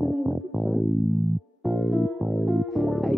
Hey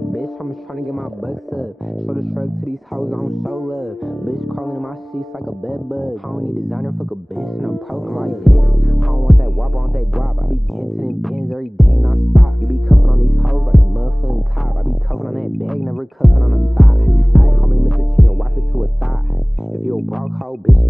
bitch, I'm just trying to get my bucks up. Show the shrug to these hoes, I don't show love. Bitch crawling in my sheets like a bed bug. I don't need designer, fuck a bitch, and I'm poking like bitch. I don't want that wop, I want that guap. I be dancing in them pins every day, not stop. You be cuffing on these hoes like a motherfucking cop. I be cuffing on that bag, never cuffing on a thigh. Hey, call me Mr. Chin, wife it to a thigh. If you a broke hoe, bitch,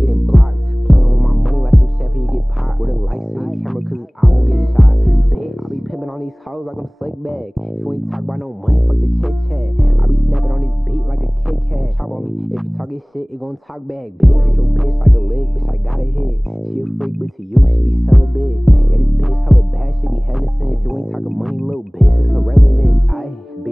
these hoes like I'm slick bag. If you ain't talk about no money, fuck the chit chat. I be snapping on this beat like a Kit Kat. Chop on me, if you talking shit, it gon' talk back. Bitch, treat your bitch like a lick, bitch, I got a hit. She a freak, but to you, she be celibate. Yeah, this bitch hella bad, she be heaven. If you ain't talking money, little bitch, it's irrelevant. I, B,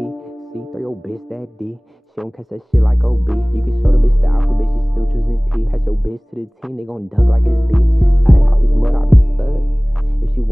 C, throw your bitch that D. She don't catch that shit like OB. You can show the bitch the alphabet, she still choosing P. Pass your bitch to the team, they gon' dunk like it's B.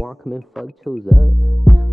Want, come and fuck, choose up.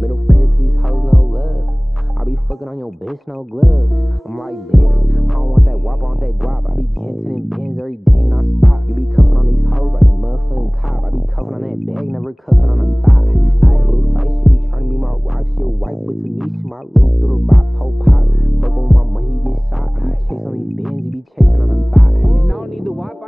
Middle finger to these hoes, no love. I be fucking on your bitch, no gloves. I'm like, bitch, I don't want that wop, I want that guap. I be getting to them pins every day, not stop. You be cuffing on these hoes like a motherfucking cop. I be cuffing on that bag, never cuffing on a thigh. Ayy, blue face, she be trying to be my rock. She a wife, but to me, she my loop through the rock, pop,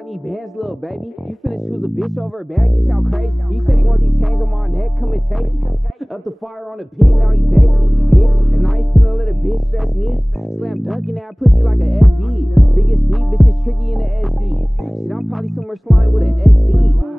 need the wop, bands, little baby. You finna choose a bitch over a bag, you sound crazy. He said he want these chains on my neck, come and take it. Up the fire on the pig, now he bake me, bitch. And I ain't finna let a bitch stress me. Slam dunking that pussy like a SB. Think it's sweet, bitch, it's tricky in the SD. Shit, I'm probably somewhere slime with an XD.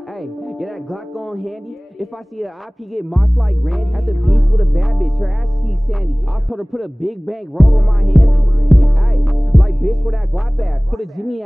Hey, yeah, that Glock on handy. If I see an IP get mossed like Randy. At the beach with a bad bitch, her ass cheek sandy. I told her put a big bank roll on my handy.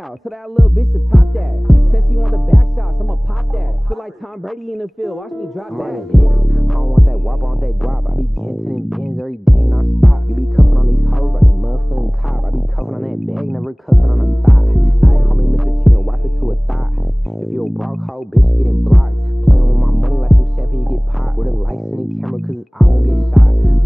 A so that little bitch to top that. Said she want the back shots, I'ma pop that. Feel like Tom Brady in the field, watch me drop that. bitch, I don't want that wop, I want that guap. I be getting to them every day, not stop. You be cuffing on these hoes like a motherfucking cop. I be cuffing on that bag, never cuffing on a thigh. Ay, call me Mr. Chin, wife it to a thigh. If you a broke hoe, bitch, you getting blocked. Playing with my money like some champagne, you get popped. With a lights in the camera, cause I won't get shot.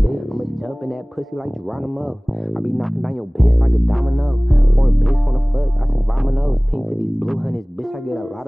Bitch, I'ma jump in that pussy like Geronimo. I be knocking down your bitch like a domino. Foreign bitch wanna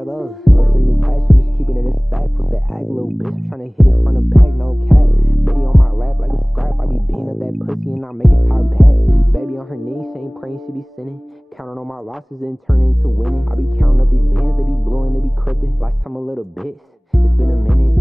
No strings attached, I'm just keeping it a stack. Fuck the act, little bitch, I'm tryna hit it from the back, no cap. Bitty on my lap like a scrap, I be beating up that pussy and I make it top back. Baby on her knees, she ain't praying, she be sinning. Counting on my losses and turning into winning. I be counting up these bands, they be blowing, they be crippin'. Last time a little bitch, it's been a minute.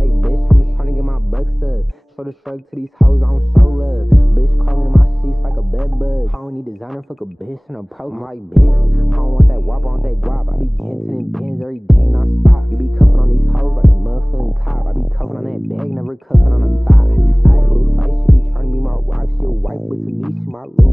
Hey bitch, I'm just tryna get my bucks up. Show the shrug to these hoes, I don't show love. Bitch crawling in my sheets like a bed bug. I don't need designer, fuck a bitch in a pro. I'm like, bitch, I don't want that wop, I want that guap. I be getting to my love.